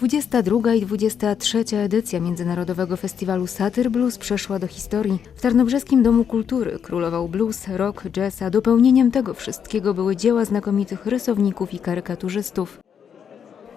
22 i 23 edycja Międzynarodowego Festiwalu Satyr Blues przeszła do historii. W Tarnobrzeskim Domu Kultury królował blues, rock, jazz, a dopełnieniem tego wszystkiego były dzieła znakomitych rysowników i karykaturzystów.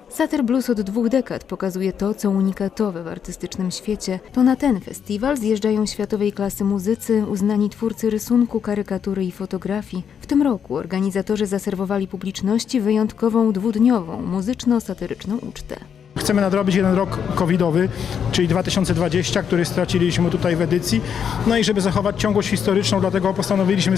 Satyr Blues od dwóch dekad pokazuje to, co unikatowe w artystycznym świecie. To na ten festiwal zjeżdżają światowej klasy muzycy, uznani twórcy rysunku, karykatury i fotografii. W tym roku organizatorzy zaserwowali publiczności wyjątkową dwudniową muzyczno-satyryczną ucztę. Chcemy nadrobić jeden rok covidowy, czyli 2020, który straciliśmy tutaj w edycji. No i żeby zachować ciągłość historyczną, dlatego postanowiliśmy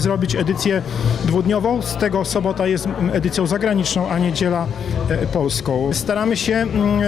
zrobić edycję dwudniową. Z tego sobota jest edycją zagraniczną, a niedziela e, polską. Staramy się mm,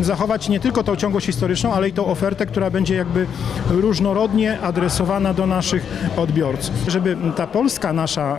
e, zachować nie tylko tą ciągłość historyczną, ale i tą ofertę, która będzie jakby różnorodnie adresowana do naszych odbiorców. Żeby ta polska nasza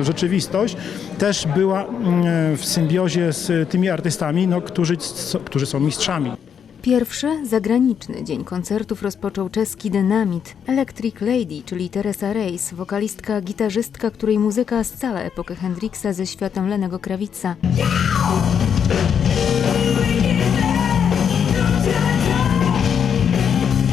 e, rzeczywistość też była mm, w symbiozie z tymi artystami, no, którzy, którzy są mistrzami. Pierwszy, zagraniczny dzień koncertów rozpoczął czeski dynamit Electric Lady, czyli Teresa Reis, wokalistka, gitarzystka, której muzyka scala epokę Hendrixa ze światem Lenego Krawica.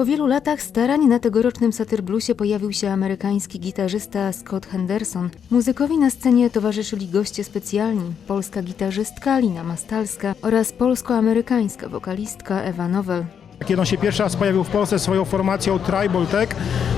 Po wielu latach starań na tegorocznym Satyr Bluesie pojawił się amerykański gitarzysta Scott Henderson. Muzykowi na scenie towarzyszyli goście specjalni, polska gitarzystka Lina Mastalska oraz polsko-amerykańska wokalistka Ewa Nowel. Kiedy on się pierwszy raz pojawił w Polsce swoją formacją Tribal Tech,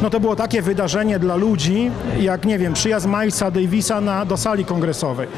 no to było takie wydarzenie dla ludzi, jak nie wiem, przyjazd Milesa Davisa na, do sali kongresowej.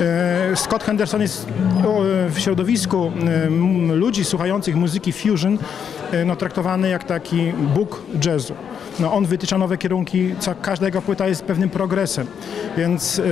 E, Scott Henderson jest e, w środowisku e, ludzi słuchających muzyki fusion no, traktowany jak taki bóg jazzu. No, on wytycza nowe kierunki, ca, każda jego płyta jest pewnym progresem, więc e,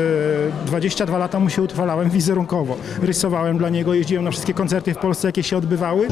22 lata mu się utrwalałem wizerunkowo. Rysowałem dla niego, jeździłem na wszystkie koncerty w Polsce, jakie się odbywały.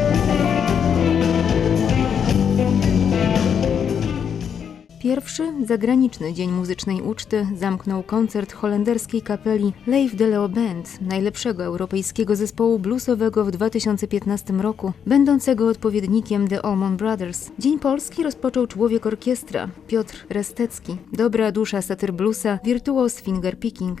Pierwszy, zagraniczny dzień muzycznej uczty zamknął koncert holenderskiej kapeli Leif de Leo Band, najlepszego europejskiego zespołu bluesowego w 2015 roku, będącego odpowiednikiem The Allman Brothers. Dzień polski rozpoczął człowiek orkiestra, Piotr Restecki, dobra dusza satyr bluesa, wirtuos fingerpicking.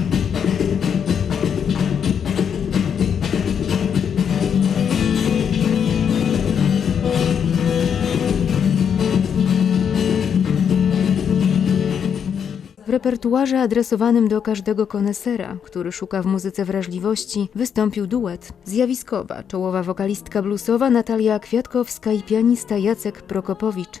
Repertuarze adresowanym do każdego konesera, który szuka w muzyce wrażliwości, wystąpił duet. Zjawiskowa, czołowa wokalistka bluesowa Natalia Kwiatkowska i pianista Jacek Prokopowicz.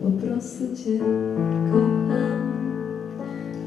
Po prostu Cię kocham.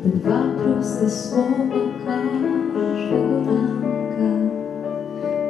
Dwa proste słowa każdego ranka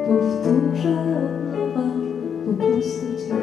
powtórzę. Po prostu Cię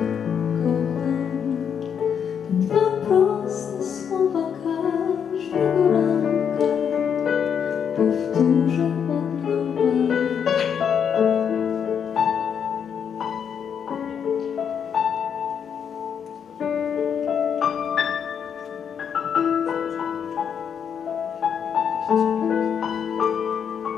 powtórzę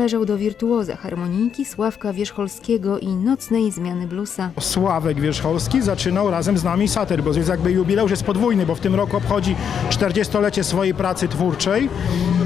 należał do wirtuoza harmonijki Sławka Wierzcholskiego i nocnej zmiany bluesa. Sławek Wierzcholski zaczynał razem z nami Satyr Blues, więc jakby jubileusz jest podwójny, bo w tym roku obchodzi 40-lecie swojej pracy twórczej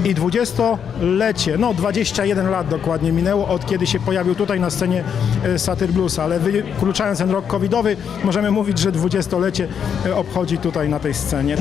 i 20-lecie, no 21 lat dokładnie minęło od kiedy się pojawił tutaj na scenie e, Satyr Blues, ale wykluczając ten rok covidowy, możemy mówić, że 20-lecie e, obchodzi tutaj na tej scenie.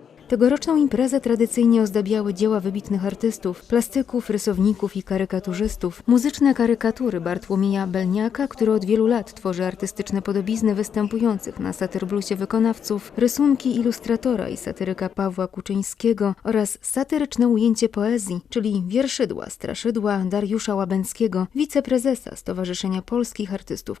Tegoroczną imprezę tradycyjnie ozdabiały dzieła wybitnych artystów, plastyków, rysowników i karykaturzystów. Muzyczne karykatury Bartłomieja Belniaka, który od wielu lat tworzy artystyczne podobizny występujących na satyrblusie wykonawców, rysunki ilustratora i satyryka Pawła Kuczyńskiego oraz satyryczne ujęcie poezji, czyli wierszydła, straszydła Dariusza Łabęckiego, wiceprezesa Stowarzyszenia Polskich Artystów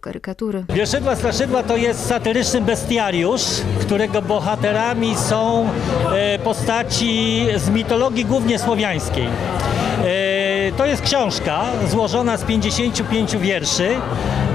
Karykatury. Wierszydła Straszydła to jest satyryczny bestiariusz, którego bohaterami są e, postaci z mitologii głównie słowiańskiej. E, To jest książka złożona z 55 wierszy.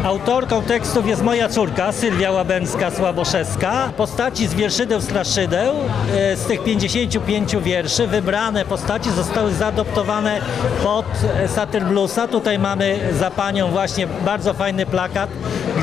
Autorką tekstów jest moja córka, Sylwia Łabęcka-Słaboszewska. Postaci z wierszydeł Straszydeł, e, z tych 55 wierszy, wybrane postaci zostały zaadoptowane pod Satyr Bluesa. Tutaj mamy za panią właśnie bardzo fajny plakat,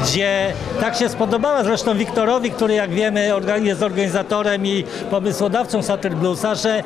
gdzie tak się spodobała zresztą Wiktorowi, który jak wiemy jest organizatorem i pomysłodawcą Satyr Bluesa, że e,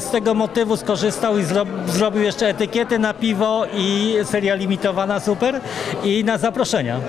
z tego motywu skorzystał i zro, zrobił jeszcze etykiety na piwo i seria limitowana super i na zaproszenia.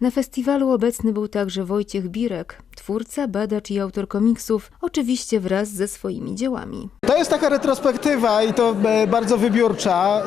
Na festiwalu obecny był także Wojciech Birek, twórca, badacz i autor komiksów, oczywiście wraz ze swoimi dziełami. To jest taka retrospektywa i to e, bardzo wybiórcza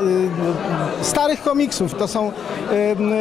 y, starych komiksów. To są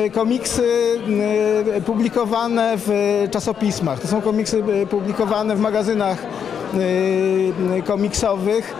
y, komiksy publikowane w czasopismach, to są komiksy publikowane w magazynach komiksowych.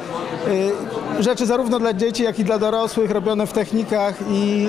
Rzeczy zarówno dla dzieci, jak i dla dorosłych, robione w technikach i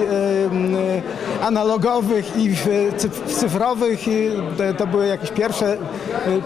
analogowych, i cyfrowych. To- były jakieś pierwsze,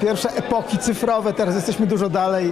pierwsze epoki cyfrowe, teraz jesteśmy dużo dalej.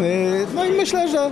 Y, No i myślę, że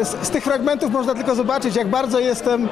y, z, z tych fragmentów można tylko zobaczyć, jak bardzo jestem, y,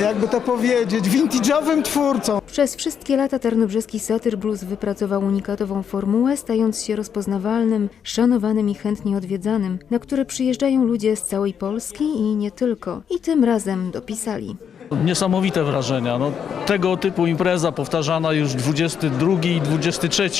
jakby to powiedzieć, vintage'owym twórcą. Przez wszystkie lata tarnobrzeski satyr blues wypracował unikatową formułę, stając się rozpoznawalnym, szanowanym i chętnie odwiedzanym, na które przyjeżdżają ludzie z całej Polski i nie tylko. I tym razem dopisali. Niesamowite wrażenia. No, tego typu impreza powtarzana już 22 i 23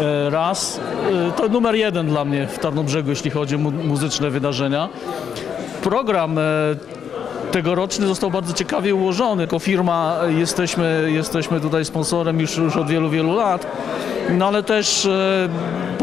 e, raz. E, To numer jeden dla mnie w Tarnobrzegu, jeśli chodzi o mu- muzyczne wydarzenia. Program e, tegoroczny został bardzo ciekawie ułożony. Jako firma jesteśmy, jesteśmy tutaj sponsorem już, już od wielu, wielu lat. No ale też e,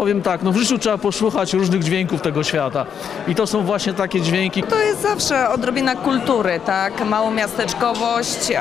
powiem tak, no w życiu trzeba posłuchać różnych dźwięków tego świata. I to są właśnie takie dźwięki, To jest zawsze odrobina kultury, tak? Małomiasteczkowość, e,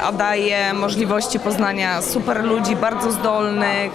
a daje możliwości poznania super ludzi, bardzo zdolnych.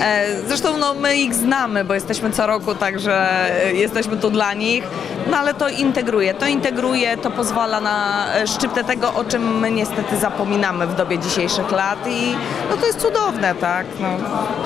E, Zresztą no, my ich znamy, bo jesteśmy co roku, także jesteśmy tu dla nich. No ale to integruje, to integruje, to pozwala na szczyptę tego, o czym my niestety zapominamy w dobie dzisiejszych lat i no to jest cudowne, tak? No,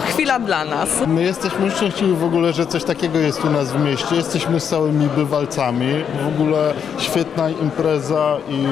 chwila dla nas. My jesteśmy szczęśliwi w ogóle, że coś takiego jest u nas w mieście. Jesteśmy stałymi bywalcami. W ogóle świetna impreza i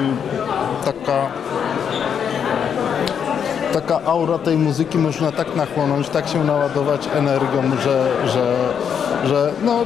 taka taka aura tej muzyki można tak nachłonąć, tak się naładować energią, że, że, że no,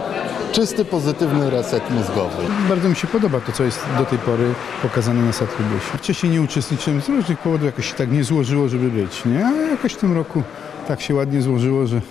czysty, pozytywny reset mózgowy. Bardzo mi się podoba to, co jest do tej pory pokazane na Satrybusie. Wcześniej nie uczestniczyłem z różnych powodów, jakoś się tak nie złożyło, żeby być, nie? A jakoś w tym roku tak się ładnie złożyło, że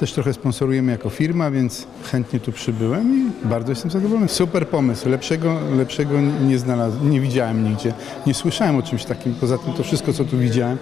też trochę sponsorujemy jako firma, więc chętnie tu przybyłem i bardzo jestem zadowolony. Super pomysł, lepszego, lepszego nie znalazłem, nie widziałem nigdzie, nie słyszałem o czymś takim. Poza tym to wszystko, co tu widziałem,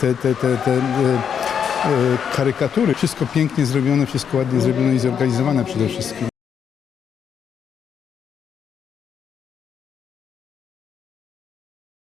te, te, te, te e, e, karykatury, wszystko pięknie zrobione, wszystko ładnie zrobione i zorganizowane przede wszystkim.